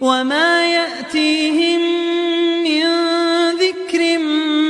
وما يأتيهم من ذكر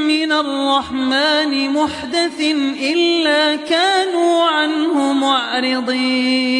من الرحمن محدث إلا كانوا عنه معرضين.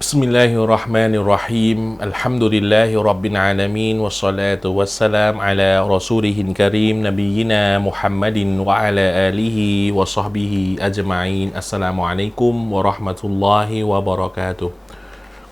بسم الله الرحمن الرحيم. الحمد لله رب العالمين والصلاة والسلام على رسوله الكريم نبينا محمد وعلى آله وصحبه أجمعين. السلام عليكم ورحمة الله وبركاته.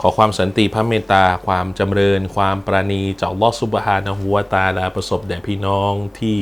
ขอความสันติพระเมตตา ความจำเริญ ความปราณีจากลอฮฺซุบฮานะฮูวตาลาประสบแด่พี่น้องที่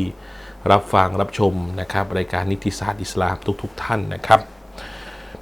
รับฟังรับชมนะครับรายการนิติศาสตร์อิสลามทุกๆทท่านนะครับ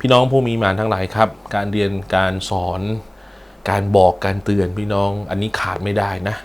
พี่น้องผู้มีมานทั้งหลายครับ การเรียนการสอนการบอกการเตือนพี่น้องอันนี้ขาดไม่ได้นะ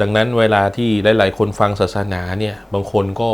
ดังนั้นเวลาที่หลาย ๆ คนฟังศาสนาเนี่ยบางคนก็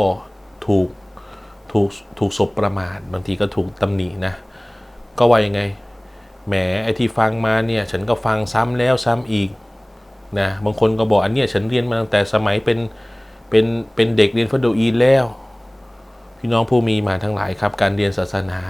ถูกถูกถูกศพประมาทบางทีก็ถูกตำหนินะ ก็ว่ายังไง แหมไอ้ที่ฟังมาเนี่ยฉันก็ฟังซ้ำแล้วซ้ำอีกนะบางคนก็บอกอันเนี้ยฉันเรียนมาตั้งแต่สมัยเป็นเป็นเป็นเด็กเรียนฟัดดูอีแล้ว พี่น้องผู้มีมาทั้งหลายครับ การเรียนศาสนา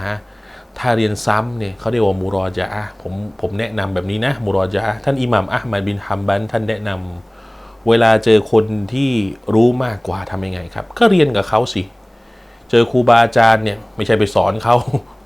ถ้าเรียนซ้ำเนี่ยเขาเรียกว่ามูรอจาอะผมผมแนะนำแบบนี้นะมูรอจาอะท่านอิหม่ามอัลมัดบินฮัมบันท่านแนะนำเวลาเจอคนที่รู้มากกว่าทำยังไงครับ ก็เรียนกับเขาสิ เจอครูบาอาจารย์เนี่ยไม่ใช่ไปสอนเขา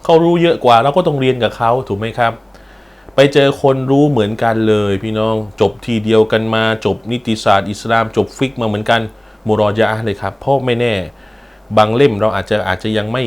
เขารู้เยอะกว่าเราก็ต้องเรียนกับเขาถูกไหมครับ ไปเจอคนรู้เหมือนกันเลย พี่น้องจบทีเดียวกันมา จบนิติศาสตร์ อิสลามจบฟิกมาเหมือนกันมูรอจอะเลยครับเพราะไม่แน่ บางเล่มเราอาจจะอาจจะยังไม่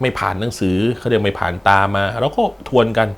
ไม่ผ่านหนังสือเขาเรียกไม่ผ่านตามาเราก็ทวนกัน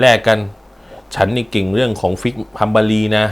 แลกกัน ฉันนี่เก่งเรื่องของฟิกฮัมบารีนะ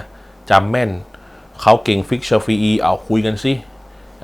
จำแม่นเขาเก่งฟิกชาฟีอีเอาคุยกันสิ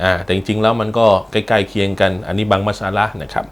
อ่าแต่จริงๆแล้วมันก็ใกล้ๆเคียงกัน อันนี้บางมัสาละนะครับ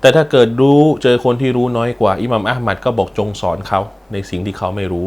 แต่ถ้าเกิดรู้เจอคนที่รู้น้อยกว่าอิหมัมอัลมัดก็บอกจงสอนเขาในสิ่งที่เขาไม่รู้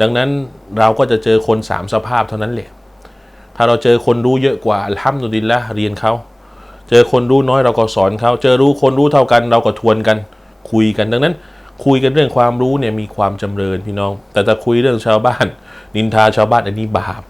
ดังนั้นเราก็จะเจอคนสามสภาพเท่านั้นแหละถ้าเราเจอคนรู้เยอะกว่าอัลฮัมดุลิลละเรียนเขาเจอคนรู้น้อยเราก็สอนเขาเจอรู้คนรู้เท่ากันเราก็ทวนกันคุยกันดังนั้น คุยกันเรื่องความรู้เนี่ยมีความจำเริญพี่น้อง แต่ถ้าคุยเรื่องชาวบ้าน นินทาชาวบ้านอันนี้บาป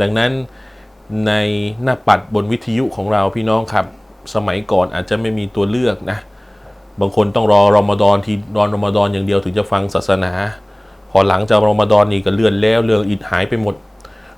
ดังนั้นในหน้าปัดบนวิทยุของเราพี่น้องครับ สมัยก่อนอาจจะไม่มีตัวเลือกนะ บางคนต้องรอรอมฎอนที่รอนรอมฎอนอย่างเดียวถึงจะฟังศาสนา พอหลังจากรอมฎอนนี่ก็เลื่อนแล้วเรื่องอิดหายไปหมด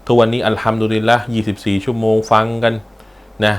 ทุกวันนี้อัลฮัมดุลิลละ24 ชั่วโมงฟังกันนะ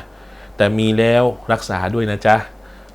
แต่มีแล้วรักษาด้วยนะจ๊ะ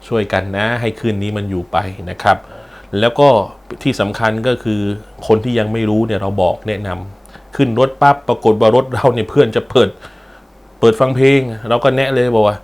ช่วยกันนะ ให้คืนนี้มันอยู่ไปนะครับ แล้วก็ที่สำคัญก็คือคนที่ยังไม่รู้เนี่ยเราบอกแนะนำขึ้นรถปั๊บปรากฏว่ารถเราเนี่ยเพื่อนจะเปิด เปิดฟังเพลง เราก็แนะเลยบอกว่า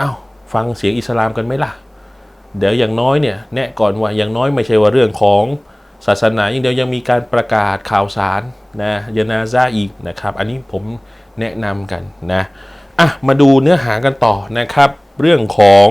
อ้าวฟังเสียงอิสลามกันไหมล่ะ เดี๋ยวอย่างน้อยเนี่ยแนะก่อนว่าอย่างน้อยไม่ใช่ว่าเรื่องของศาสนาอย่างเดียวยังมีการประกาศข่าวสารนะยานาซาอีกนะครับ อันนี้ผมแนะนำกันนะอะมาดูเนื้อหากันต่อนะครับ เรื่องของ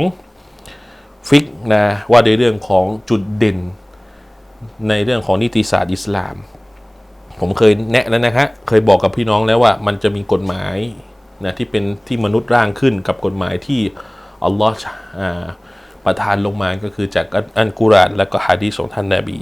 ฟิกนะว่าในเรื่องของจุดเด่น ในเรื่องของนิติศาสตร์อิสลาม ผมเคยแนะแล้วนะฮะเคยบอกกับพี่น้องแล้วว่ามันจะมีกฎหมาย นะที่เป็นที่มนุษย์ร่างขึ้นกับกฎหมายที่อัลลอฮ์ประทานลงมาก็คือจากอันกุรานและก็ฮะดีษของท่านนาบี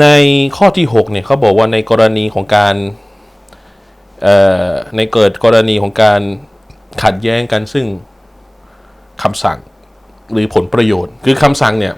ในข้อที่6เนี่ยเขาบอกว่าในกรณีของการในเกิดกรณีของการขัดแย้งกันซึ่งคำสั่งหรือผลประโยชน์ คือคำสั่งเนี่ย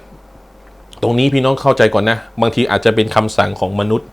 ตรงนี้พี่น้องเข้าใจก่อนนะ บางทีอาจจะเป็นคำสั่งของมนุษย์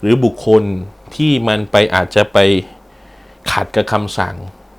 หรือบุคคล ที่มันไปอาจจะไปขัดกับคำสั่ง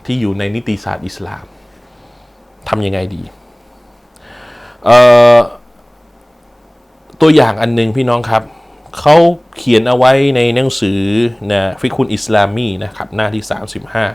ที่อยู่ในนิติศาสตร์อิสลามทำยังไงดี ตัวอย่างอันหนึงพี่น้องครับเขาเขียนเอาไว้ในหนังสือนะฟิกุนอิสลามีนะครับ หน้าที่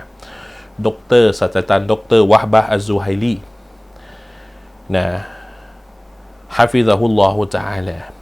35 ดรศาสตราจารย์ดรวะบะอัซซูไฮลีนะฮะฟิซะฮุลลอฮุตะอาลาเอ่อ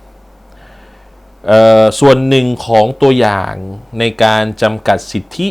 ส่วนหนึ่งของตัวอย่างในการจำกัดสิทธิ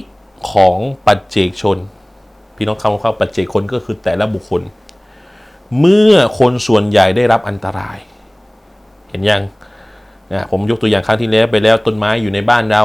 ของปัจเจกชน พี่น้องคำว่าปัจเจกคนก็คือแต่ละบุคคล เมื่อคนส่วนใหญ่ได้รับอันตราย เห็นยังนะผมยกตัวอย่างครั้งที่แล้วไปแล้วต้นไม้อยู่ในบ้านเรา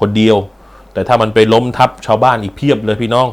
คนเดียว แต่ถ้ามันไปล้มทับชาวบ้านอีกเพียบเลยพี่น้อง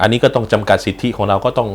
อันนี้ก็ต้องจำกัดสิทธิของเราก็ต้อง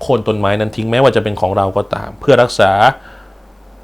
โค่นต้นไม้นั้นทิ้งแม้ว่าจะเป็นของเราก็ตาม เพื่อรักษา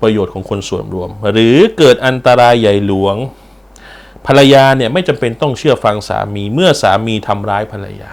ประโยชน์ของคนส่วนรวม หรือเกิดอันตรายใหญ่หลวง ภรรยาเนี่ยไม่จำเป็นต้องเชื่อฟังสามีเมื่อสามีทำร้ายภรรยา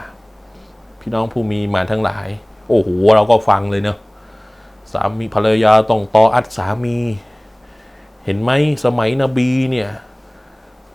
พี่น้องผู้มีมาทั้งหลาย โอ้โหเราก็ฟังเลยเนาะสามีภรรยาต้องต่ออัดสามี เห็นไหมสมัยนบีเนี่ย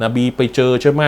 นบีไปเจอใช่ไหม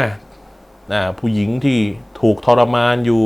นะผู้หญิงที่ถูกทรมานอยู่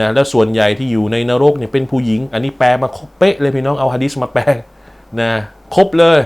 นะและส่วนใหญ่ที่อยู่ในนรกเนี่ยเป็นผู้หญิง อันนี้แปลมาคเป๊ะเลยพี่น้องเอาฮะดิษมาแปล นะครบเลย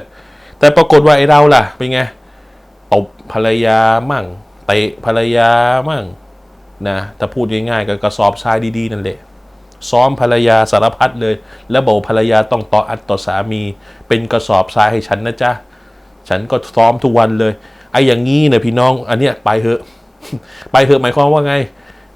แต่ปรากฏว่าไอ้เราล่ะ เป็นไงตบภรรยามั่งเตะภรรยามั่งนะถ้าพูดง่ายๆก็กระสอบทรายดีๆนั่นแหละซ้อมภรรยาสารพัดเลย แล้วบอกภรรยาต้องต่ออัดต่อสามี เป็นกระสอบทรายให้ฉันนะจ๊ะฉันก็ซ้อมทุกวันเลยไอ้อย่างงี้เนี่ยพี่น้อง อันเนี้ยไปเถอะ ไปเถอะหมายความว่าไง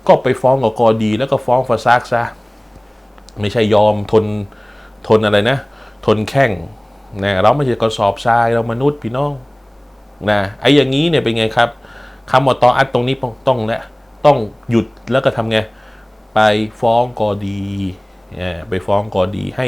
ก็ไปฟ้องกับกอดี แล้วก็ฟ้องฟาซากซะไม่ใช่ยอมทนทนอะไรนะ ทนแข่งนะเราไม่ใช่กระสอบทรายเรามนุษย์พี่น้องนะไอ้อย่างนี้เนี่ยเป็นไงครับคำว่าตออัดตรงนี้ต้องและต้องหยุดแล้วก็ทำไง ไปฟ้องกอดีไปฟ้องกอดีให้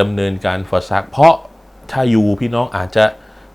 ดำเนินการฟาซัก เพราะถ้าอยู่พี่น้องอาจจะ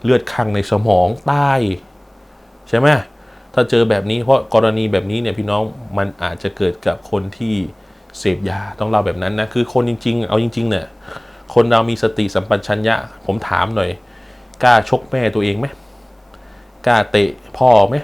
เลือดข้างในสมองใต้ใช่ไหมถ้าเจอแบบนี้เพราะกรณีแบบนี้เนี่ยพี่น้องมันอาจจะเกิดกับคนที่เสพยาต้องเล่าแบบนั้นนะคือคนจริง ๆ เอาจริงๆเนี่ย คนเรามีสติสัมปชัญญะ ผมถามหน่อย กล้าชกแม่ตัวเองไหมกล้าเตะพ่อไหม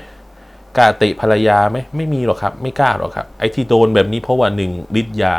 กล้าเตะภรรยาไหมไม่มีหรอกครับ ไม่กล้าหรอกครับ ไอ้ที่โดนแบบนี้เพราะว่าหนึ่งฤทธิ์ยา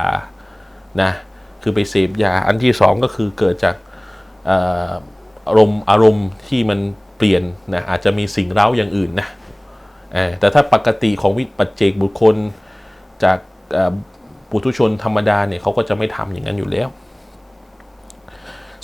นะคือไปเสพยา อันที่สองก็คือเกิดจากอารมณ์อารมณ์ที่มันเปลี่ยนนะอาจจะมีสิ่งเร้าอย่างอื่นนะแต่ถ้าปกติของวิปัจเจกบุคคลจากปุถุชนธรรมดาเนี่ยเขาก็จะไม่ทำอย่างนั้นอยู่แล้ว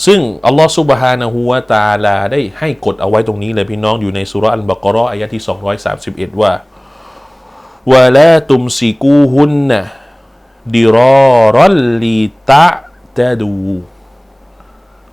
ซึ่งอัลลอฮฺซุบฮานะฮูวะตาลาได้ให้กฎเอาไว้ตรงนี้เลยพี่น้องอยู่ในสุรอัลบากราะห์อายะที่ 231 ว่าวะลาตุมซิกูฮุนนะดิรอรัลลีตะตะดู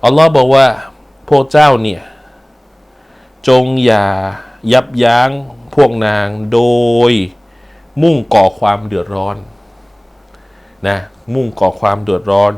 อัลลอฮ์บอกว่าพวกเจ้าเนี่ย จงอย่ายับยั้งพวกนางโดย มุ่งก่อความเดือดร้อนนะมุ่งก่อความเดือดร้อน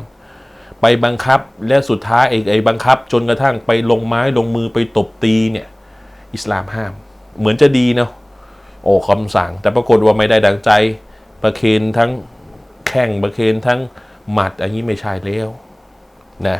ไปบังคับและสุดท้ายไอ้ไอ้บังคับ จนกระทั่งไปลงไม้ลงมือไปตบตีเนี่ยอิสลามห้าม เหมือนจะดีเนาะโอ้คำสั่ง แต่ปรากฏว่าไม่ได้ดังใจ ประเคนทั้งแข้งประเคนทั้งหมัดอันนี้ไม่ใช่แล้วนะ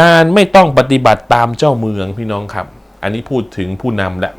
การไม่ต้องปฏิบัติตามเจ้าเมืองพี่น้องครับ อันนี้พูดถึงผู้นำแหละ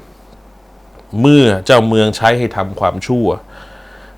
เมื่อเจ้าเมืองใช้ให้ทำความชั่ว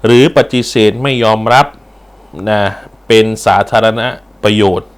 หรือปฏิเสธไม่ยอมรับนะ เป็นสาธารณประโยชน์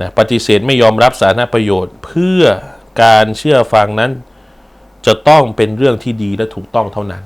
นะปฏิเสธไม่ยอมรับสาธารณประโยชน์ เพื่อการเชื่อฟังนั้น จะต้องเป็นเรื่องที่ดีและถูกต้องเท่านั้น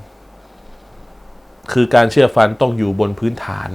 คือการเชื่อฟังต้องอยู่บนพื้นฐาน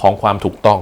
ของความถูกต้อง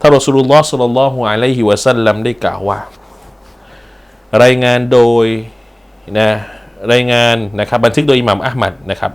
ท่านรอสุลลอฮ์สัลลัลลอฮุอะลัยฮิวะสัลลัมได้กล่าวว่า รายงานโดยนะรายงานนะครับบันทึกโดยอิหม่ามอัลมัดนะครับ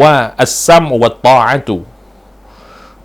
ว่าอัสซัมอวะตออะตุ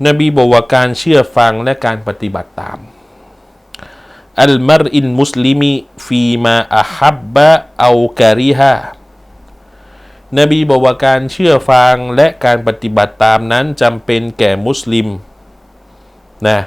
นบีบอกว่าการเชื่อฟังและการปฏิบัติตาม อัลมารอินมุสลิมีฟีมาอะฮับบะเอาการิฮะนบีบอกว่าการเชื่อฟังและการปฏิบัติตามนั้นจำเป็นแก่มุสลิมนะ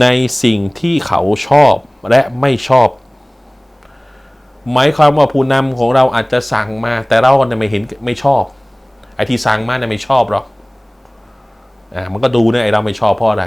ในสิ่งที่เขาชอบและไม่ชอบ หมายความว่าผู้นำของเราอาจจะสั่งมา แต่เราเนี่ยไม่เห็นไม่ชอบไอ้ที่สั่งมาเนี่ยไม่ชอบหรอก อ่ามันก็ดูนะไอเราไม่ชอบเพราะอะไร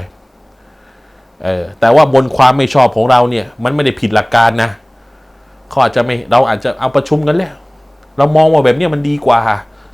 เออแต่ว่าบนความไม่ชอบของเราเนี่ย มันไม่ได้ผิดหลักการนะเขาอาจจะไม่เราอาจจะเอาประชุมกันแล้วเรามองว่าแบบนี้มันดีกว่า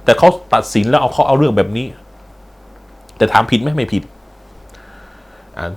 แต่เขาตัดสินแล้วเอาเขาเอาเรื่องแบบนี้ แต่ถามผิดไหมไม่ผิด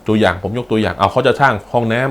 ตัวอย่างผมยกตัวอย่าง เอาเขาจะสร้างห้องน้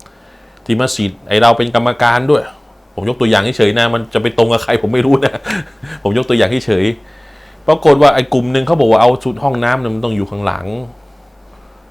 ำที่มัสยิดไอเราเป็นกรรมการด้วย ผมยกตัวอย่างเฉยๆนะ มันจะไปตรงกับใครผมไม่รู้นะ ผมยกตัวอย่างเฉยๆ ปรากฏว่าไอ้กลุ่มหนึ่งเขาบอกว่าเอาชุดห้องน้ำเนี่ยมันต้องอยู่ข้างหลัง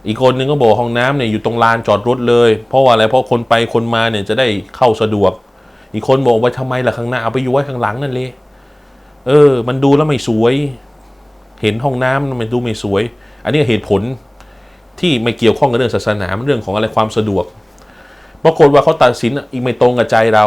อีกคนหนึ่งก็บอกห้องน้ำเนี่ยอยู่ตรงลานจอดรถเลย เพราะว่าอะไรเพราะคนไปคนมาเนี่ยจะได้เข้าสะดวก อีกคนบอกว่าทำไมล่ะข้างหน้าเอาไปอยู่ไว้ข้างหลังนั่นเลยเออ มันดูแล้วไม่สวย เห็นห้องน้ำมันดูไม่สวย อันนี้เหตุผลที่ไม่เกี่ยวข้องกับเรื่องศาสนามันเรื่องของอะไรความสะดวกปรากฏว่าเขาตัดสินอีกไม่ตรงกับใจเรา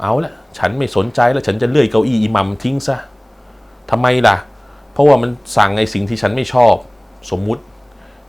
เอาละฉันไม่สนใจแล้วฉันจะเลื่อยเก้าอี้อิหมัมทิ้งซะ ทำไมล่ะ เพราะว่ามันสั่งในสิ่งที่ฉันไม่ชอบสมมุติ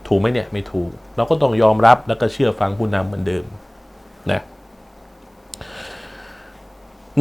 ถูกไหมเนี่ยไม่ถูก เราก็ต้องยอมรับแล้วก็เชื่อฟังผู้นำเหมือนเดิมนะ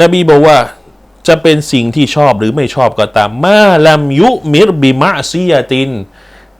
นบีบอกว่าจะเป็นสิ่งที่ชอบหรือไม่ชอบก็ตามมาลัมยุมิรบิมะซียติน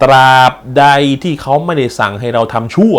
ตราบใดที่เขาไม่ได้สั่งให้เราทำชั่ว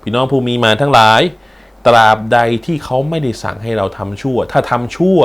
พพี่น้องผู้มีมาทั้งหลาย ตราบใดที่เขาไม่ได้สั่งให้เราทำชั่ว ถ้าทำชั่ว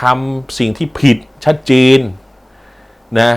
ทำสิ่งที่ผิดชัดเจนนะ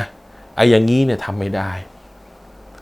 ไอ้อย่างนี้เนี่ยทำไม่ได้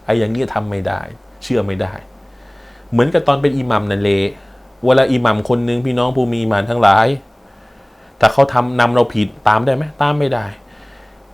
ไอ้อย่างนี้ทำไม่ได้ เชื่อไม่ได้ เหมือนกับตอนเป็นอิหมัมนั่นเลเวลาอิหมัมคนหนึ่งพี่น้องผู้มีมานทั้งหลาย แต่เขาทำนำเราผิดตามได้ไหมตามไม่ได้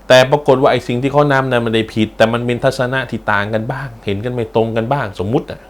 แต่ปรากฏว่าไอ้สิ่งที่เขานำนั้นมันได้ผิด แต่มันเป็นทัศนะที่ต่างกันบ้าง เห็นกันไม่ตรงกันบ้าง สมมุตินะ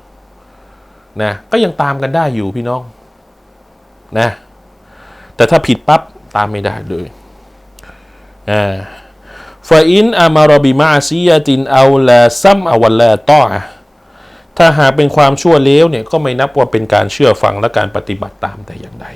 นะก็ยังตามกันได้อยู่พี่น้องนะแต่ถ้าผิดปั๊บ ตามไม่ได้เลยอ่าฟาอินอามารบิมาซียตินเอาลาซัมอวัลลาตออะถ้าหากเป็นความชั่วเลวเนี่ยก็ไม่นับว่าเป็นการเชื่อฟังและการปฏิบัติตามแต่อย่างใด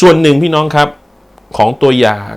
ส่วนหนึ่งพี่น้องครับของตัวอย่าง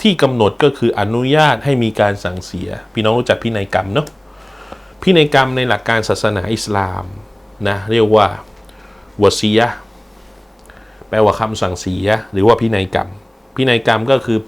ที่กำหนดก็คืออนุญาตให้มีการสั่งเสีย พี่น้องรู้จักพินัยกรรมเนาะพินัยกรรมในหลักการศาสนาอิสลามนะเรียกว่า วซียะแปลว่าคำสั่งเสีย หรือว่าพินัยกรรม พินัยกรรมก็คือ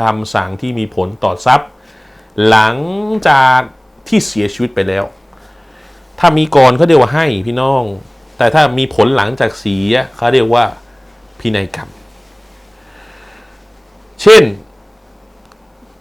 คำสั่งที่มีผลต่อทรัพย์ หลังจากที่เสียชีวิตไปแล้ว ถ้ามีก่อนเขาเรียกว่าให้พี่น้อง แต่ถ้ามีผลหลังจากเสียเขาเรียกว่าพินัยกรรม เช่น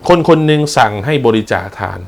คนคนหนึ่งสั่งให้บริจาคทาน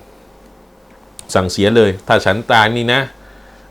สั่งเสียเลย ถ้าฉันตายนี่นะ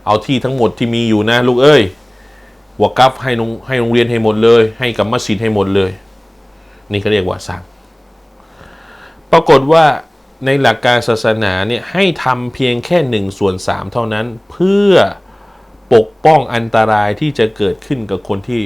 เอาที่ทั้งหมดที่มีอยู่นะ ลูกเอ้ย วกัฟให้โรงให้โรงเรียนให้หมดเลย ให้กับมัสยิดให้หมดเลย นี่เขาเรียกว่าสั่งปรากฏว่าในหลักการศาสนาเนี่ยให้ทำเพียงแค่หนึ่งส่วนสามเท่านั้น เพื่อปกป้องอันตรายที่จะเกิดขึ้นกับคนที่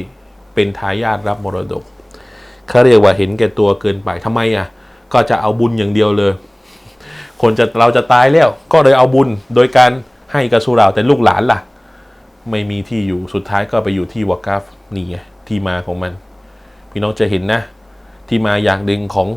เป็นทายาทรับมรดกเขาเรียกว่าเห็นแก่ตัวเกินไปทำไมอะ ก็จะเอาบุญอย่างเดียวเลย คนจะเราจะตายแล้ว ก็เลยเอาบุญโดยการให้กระสุราแต่ลูกหลานล่ะ ไม่มีที่อยู่สุดท้ายก็ไปอยู่ที่วากัฟนี่ไงที่มาของมัน พี่น้องจะเห็นนะ ที่มาอย่างหนึ่งของ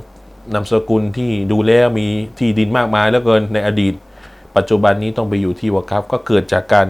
นามสกุลที่ดูแล้วมีที่ดินมากมายเหลือเกินในอดีต ปัจจุบันนี้ต้องไปอยู่ที่วากัฟก็เกิดจากการ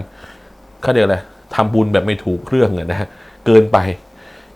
เขาเรียกอะไรทำบุญแบบไม่ถูกเรื่องนะฮะเกินไป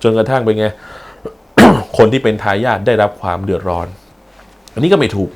จนกระทั่งเป็นไงคนที่เป็นทายาทได้รับความเดือดร้อน อันนี้ก็ไม่ถูก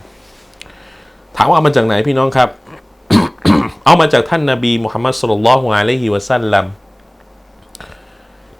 ถามว่าเอามาจากไหนพี่น้องครับ เอามาจากท่านนาบีมุฮัมมัดสุลลัลฮุอะลัยฮิวะซัลลัม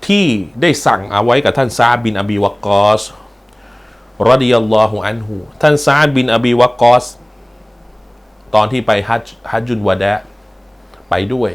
ที่ได้สั่งเอาไว้กับท่านซาบินอบีวักกอสรดิยัลลอฮุอันฮูท่านซาบินอบีวักกอสตอนที่ไปฮัจฮัจจุนวะดะไปด้วย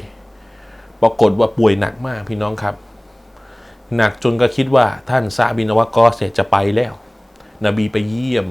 ปรากฏว่าป่วยหนักมากพี่น้องครับ หนักจนก็คิดว่าท่านซาบินอวักกอสเนี่ยจะไปแล้ว นบีไปเยี่ยม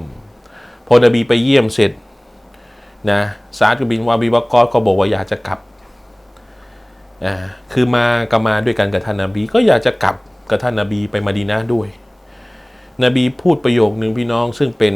พอนบีไปเยี่ยมเสร็จ นะซาร์ดบินวาบีวักกอสก็บอกว่าอยากจะกลับอ่าคือมาก็มาด้วยกันกับท่านนบี ก็อยากจะกลับกับท่านนบีไปมาดีนาด้วย นบีพูดประโยคหนึ่งพี่น้องซึ่งเป็น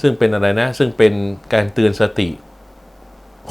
ซึ่งเป็นอะไรนะ ซึ่งเป็นการเตือนสติ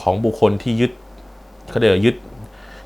ของบุคคลที่ยึดเขาเรียกว่ายึด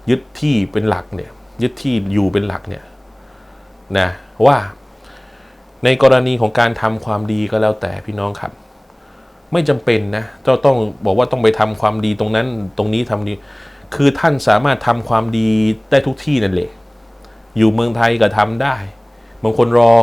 ยึดที่เป็นหลักเนี่ย ยึดที่อยู่เป็นหลักเนี่ยนะว่าในกรณีของการทำความดีก็แล้วแต่พี่น้องครับ ไม่จำเป็นนะเราต้องบอกว่าต้องไปทำความดีตรงนั้นตรงนี้ทำดี คือท่านสามารถทำความดีได้ทุกที่นั่นแหละอยู่เมืองไทยก็ทำได้บางคนรอ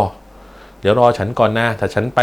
เดี๋ยวรอฉันก่อนนะถ้าฉันไป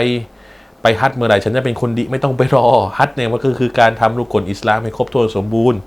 ไปฮัทเมื่อไหร่ฉันจะเป็นคนดีไม่ต้องไปรอฮัทเนี่ยมันก็คือการทำรุกลอิสลามให้ครบถ้วนสมบูรณ์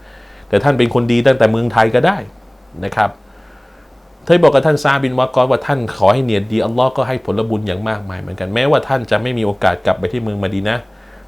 แต่ท่านเป็นคนดีตั้งแต่เมืองไทยก็ได้นะครับเธอบอกกับท่านซาบินวากรว่าท่านขอให้เนียดดีอัลลอฮ์ก็ให้ผลบุญอย่างมากมายเหมือนกันแม้ว่าท่านจะไม่มีโอกาสกลับไปที่เมืองมาดีนะ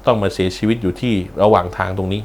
ต้องมาเสียชีวิตอยู่ที่ระหว่างทางตรงนี้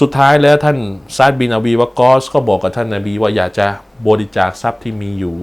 สุดท้ายแล้วท่านซาดบินอบีวากอสก็บอกกับท่านนาบีว่าอยากจะบริจาคทรัพย์ที่มีอยู่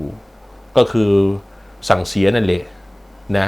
ก็คือสั่งเสียนั่นแหละนะ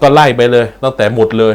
ก็ไล่ไปเลย ตั้งแต่หมดเลย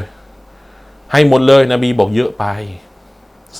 ให้หมดเลยนบีบอกเยอะไป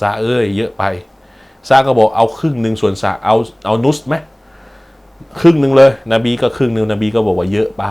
ซาเอ้ยเยอะไปซาก็บอกเอาครึ่งหนึ่งส่วนสาเอาเอานุสไหมครึ่งหนึ่งเลย นบีก็ครึ่งหนึ่งนบีก็บอกว่าเยอะไป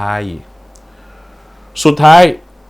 สุดท้าย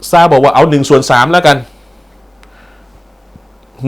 ซาบอกว่าเอาหนึ่งส่วนสามแล้วกัน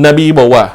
นบีบอกว่า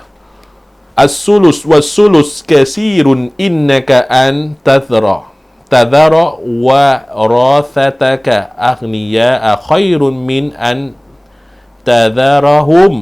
อัสซุลุสวัสซุลุสกซีรุนอินนกะอันตัซรอตัซรอวะรอซะตะกะอักนียาอะคอยรุนมินอันตัซรอฮุม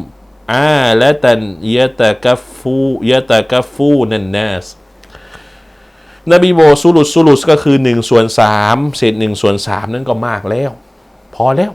อาละตันยะตะกัฟฟูยะตะกัฟฟูนันนัสนบีบอกซุลุสซุลุสก็คือหนึ่งส่วนสามเศษหนึ่งส่วนสามนั่นก็มากแล้ว พอแล้ว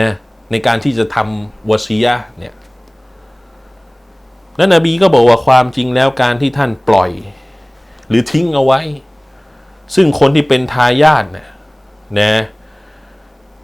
นะในการที่จะทำวซียะเนี่ยแล้วนบีก็บอกว่าความจริงแล้วการที่ท่านปล่อย หรือทิ้งเอาไว้ ซึ่งคนที่เป็นทายาทเนี่ยนะ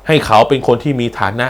ให้เขาเป็นคนที่มีฐานะ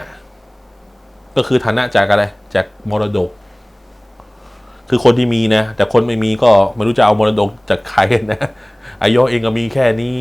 ก็คือฐานะจากอะไร จากมรดก คือคนที่มีนะ แต่คนไม่มีก็ไม่รู้จะเอามรดกจากใครนะอายอเองก็มีแค่นี้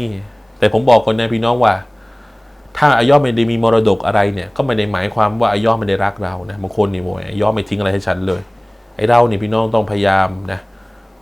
แต่ผมบอกคนนะพี่น้องว่า ถ้าอายอไม่ได้มีมรดกอะไรเนี่ย ก็ไม่ได้หมายความว่าอายอไม่ได้รักเรานะบางคนนี่โวยอายอไม่ทิ้งอะไรให้ฉันเลย ไอ้เราเนี่ยพี่น้องต้องพยายามนะ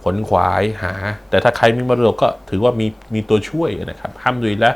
ขนขวายหา แต่ถ้าใครมีมรดกก็ถือว่ามีมีตัวช่วยนะครับห้ามดุยแล้ว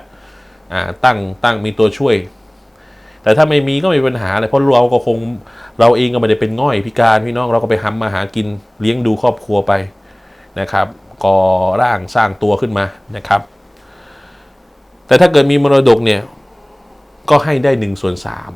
ตั้งตั้งมีตัวช่วย แต่ถ้าไม่มีก็ไม่มีปัญหาเลยเพราะเราก็คงเราเองก็ไม่ได้เป็นง่อยพิการพี่น้องเราก็ไปหำมาหากินเลี้ยงดูครอบครัวไปนะครับก่อร่างสร้างตัวขึ้นมานะครับ แต่ถ้าเกิดมีมรดกเนี่ย ก็ให้ได้หนึ่งส่วนสาม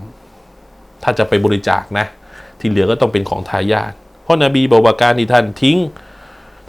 ถ้าจะไปบริจาคนะ ที่เหลือก็ต้องเป็นของทายาทเพราะนบีบอกว่าการที่ท่านทิ้ง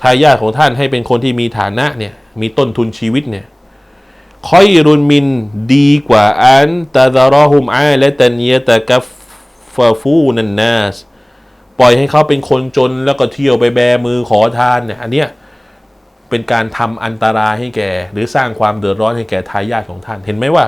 ทายาทของท่านให้เป็นคนที่มีฐานะเนี่ยมีต้นทุนชีวิตเนี่ยคอยรุนมินดีกว่าอันตาดารอฮุมอาและตันเยตะกัฟฟาฟูนันนาสปล่อยให้เขาเป็นคนจนแล้วก็เที่ยวไปแบมือขอทานเนี่ยอันเนี้ยเป็นการทำอันตรายให้แก่ หรือสร้างความเดือดร้อนให้แก่ทายาทของท่าน เห็นไหมว่า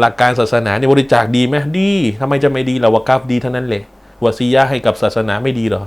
หลักการศาสนาเนี่ยบริจาคดีไหมดีทำไมจะไม่ดีเราวะกับดีเท่านั้นเลยวะซียะให้กับศาสนาไม่ดีหรอ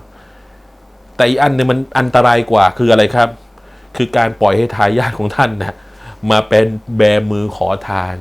แต่อีกอันนึงมันอันตรายกว่าคืออะไรครับ คือการปล่อยให้ทายาทของท่านนะมาเป็นแบมือขอทาน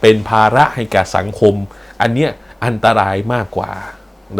เป็นภาระให้แก่สังคม อันเนี้ยอันตรายมากกว่า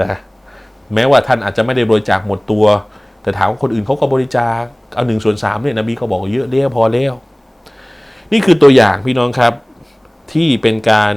นะแม้ว่าท่านอาจจะไม่ได้บริจาคหมดตัว แต่ถามว่าคนอื่นเขาก็บริจาคเอาหนึ่งส่วนสามเนี่ยนบีก็บอกเยอะเลี้ยพอแล้ว นี่คือตัวอย่างพี่น้องครับ ที่เป็นการ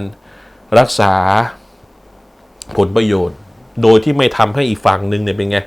รักษาผลประโยชน์ โดยที่ไม่ทำให้อีกฝั่งหนึ่งเนี่ยเป็นไง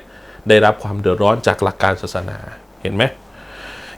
ได้รับความเดือดร้อนจากหลักการศาสนาเห็นไหม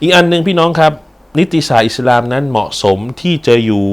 อีกอันหนึ่งพี่น้องครับ นิติศาสตร์อิสลามนั้นเหมาะสมที่จะอยู่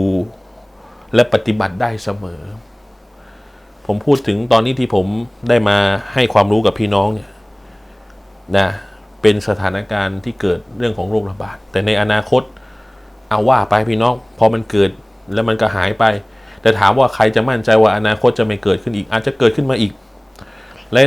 และปฏิบัติได้เสมอ ผมพูดถึงตอนนี้ที่ผมได้มาให้ความรู้กับพี่น้องเนี่ยนะเป็นสถานการณ์ที่เกิดเรื่องของโรคระบาดแต่ในอนาคตเอาว่าไปพี่น้องพอมันเกิด แล้วมันก็หายไป แต่ถามว่าใครจะมั่นใจว่าอนาคตจะไม่เกิดขึ้นอีก อาจจะเกิดขึ้นมาอีก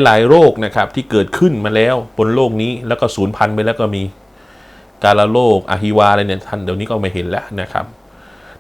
หลาย ๆ โรคนะครับที่เกิดขึ้นมาแล้วบนโลกนี้แล้วก็สูญพันธุ์ไปแล้วก็มีกาลโรคอะฮิวาอะไรเนี่ยท่านเดี๋ยวนี้ก็ไม่เห็นแล้วนะครับ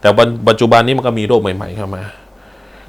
แต่ปัจจุบันนี้มันก็มีโรคใหม่ ๆ เข้ามา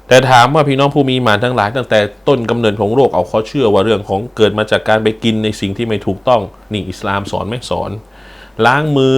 แต่ถามว่าพี่น้องผู้มีหมานทั้งหลาย ตั้งแต่ต้นกำเนิดของโรคเอาเขาเชื่อว่าเรื่องของเกิดมาจากการไปกินในสิ่งที่ไม่ถูกต้องนี่อิสลามสอนไหมสอน ล้างมือ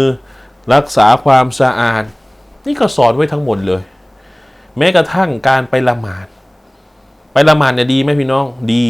รักษาความสะอาด นี่ก็สอนไว้ทั้งหมดเลย แม้กระทั่งการไปละหมาด ไปละหมาดเนี่ยดีไหมพี่น้องดี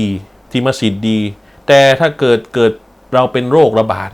ที่มัสยิดดี แต่ถ้าเกิดเกิดเราเป็นโรคระบาด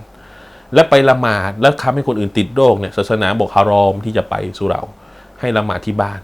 และไปละหมาดแล้วทำให้คนอื่นติดโรคเนี่ยศาสนาบอกฮารอมที่จะไปสู่เรา ให้ละหมาดที่บ้าน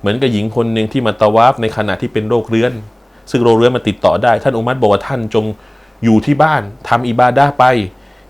เหมือนกับหญิงคนหนึ่งที่มาตะวาฟในขณะที่เป็นโรคเรื้อน ซึ่งโรคเรื้อนมันติดต่อได้ ท่านอุมัตบอกว่าท่านจงอยู่ที่บ้านทำอิบาดะห์ไป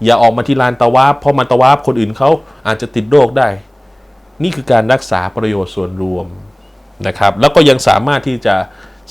อย่าออกมาที่ลานตะวาฟเพราะมาตะวาฟคนอื่นเขาอาจจะติดโรคได้ นี่คือการรักษาประโยชน์ส่วนรวมนะครับ แล้วก็ยังสามารถที่จะ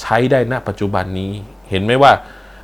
ใช้ได้ณปัจจุบันนี้ เห็นไหมว่า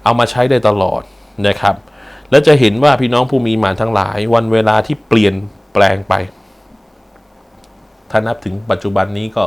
เอามาใช้ได้ตลอดนะครับ แล้วจะเห็นว่าพี่น้องผู้มีหมานทั้งหลาย วันเวลาที่เปลี่ยนแปลงไป ถ้านับถึงปัจจุบันนี้ก็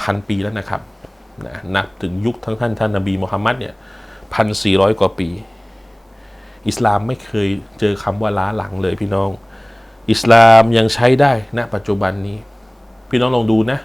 พันปีแล้วนะครับนะนับถึงยุคทั้งท่านท่านนบีมุฮัมมัดเนี่ยพันสี่ร้อยกว่าปี อิสลามไม่เคยเจอคำว่าล้าหลังเลยพี่น้อง อิสลามยังใช้ได้ณปัจจุบันนี้ พี่น้องลองดูนะ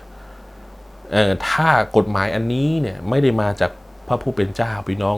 ถ้ากฎหมายอันนี้เนี่ยไม่ได้มาจากพระผู้เป็นเจ้าพี่น้อง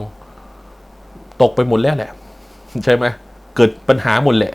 ตกไปหมดแล้วแหละ ใช่ไหมเกิดปัญหาหมดแหละ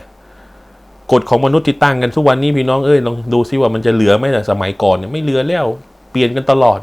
กฎของมนุษย์ที่ตั้งกันทุกวันนี้พี่น้องเอ้ยลองดูซิว่ามันจะเหลือไหมแต่สมัยก่อนเนี่ยไม่เหลือแล้ว เปลี่ยนกันตลอด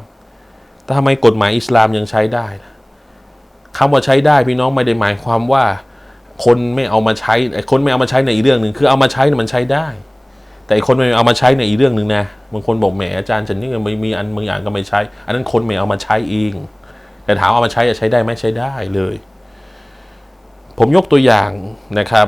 แต่ทำไมกฎหมายอิสลามยังใช้ได้ล่ะคำว่าใช้ได้พี่น้องไม่ได้หมายความว่า คนไม่เอามาใช้ไอ้คนไม่เอามาใช้ในอีกเรื่องหนึ่งคือเอามาใช้เนี่ยมันใช้ได้ แต่อ้คนไม่เอามาใช้ในอีกเรื่องหนึ่งนะบางคนบอกแหมอาจารย์ฉันนี่ไม่มีอันบางอย่างก็ไม่ใช้ อันนั้นคนไม่เอามาใช้เองแต่ถามเอามาใช้จะใช้ได้ไหมใช้ได้เลย ผมยกตัวอย่างนะครับ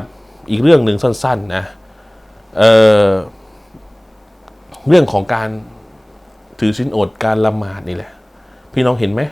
อีกเรื่องหนึ่งสั้น ๆ นะเเรื่องของการถือสินอดการละหมาดนี่แหละ พี่น้องเห็นไหม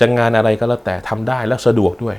จะงานอะไรก็แล้วแต่ทำได้และสะดวกด้วย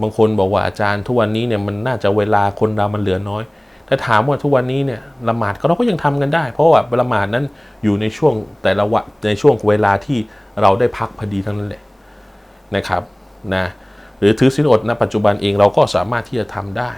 บางคนบอกว่าอาจารย์ทุกวันนี้เนี่ยมันน่าจะเวลาคนเรามันเหลือน้อย ถ้าถามว่าทุกวันนี้เนี่ยละหมาดก็เราก็ยังทำกันได้ เพราะว่าละหมาดนั้นอยู่ในช่วงแต่ละวะในช่วงเวลาที่เราได้พักพอดีทั้งนั้นแหละนะครับนะหรือถือศีลอดณปัจจุบันเองเราก็สามารถที่จะทำได้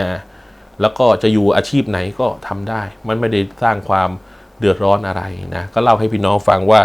นะแล้วก็จะอยู่อาชีพไหนก็ทำได้ มันไม่ได้สร้างความเดือดร้อนอะไรนะก็เล่าให้พี่น้องฟังว่า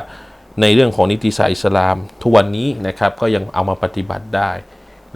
ในเรื่องของนิติศาสตร์อิสลามทุกวันนี้นะครับก็ยังเอามาปฏิบัติได้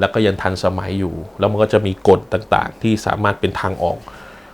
แล้วก็ยังทันสมัยอยู่ แล้วมันก็จะมีกฎต่างๆ ที่สามารถเป็นทางออก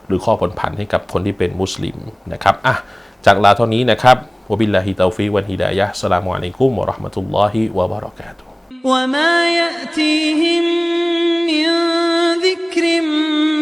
หรือข้อผ่อนผันให้กับคนที่เป็นมุสลิมนะครับอ่ะจากลาเท่านี้นะครับวะบิลลาฮิตาฟิวันฮิดายะสลามุอะลัยกุมวะเราะห์มะตุลลอฮิวะบะเราะกาตุฮ์ وما يأتيهم من ذكر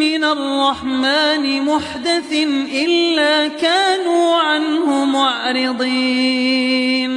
من الرحمن محدث إلا كانوا عنه معرضين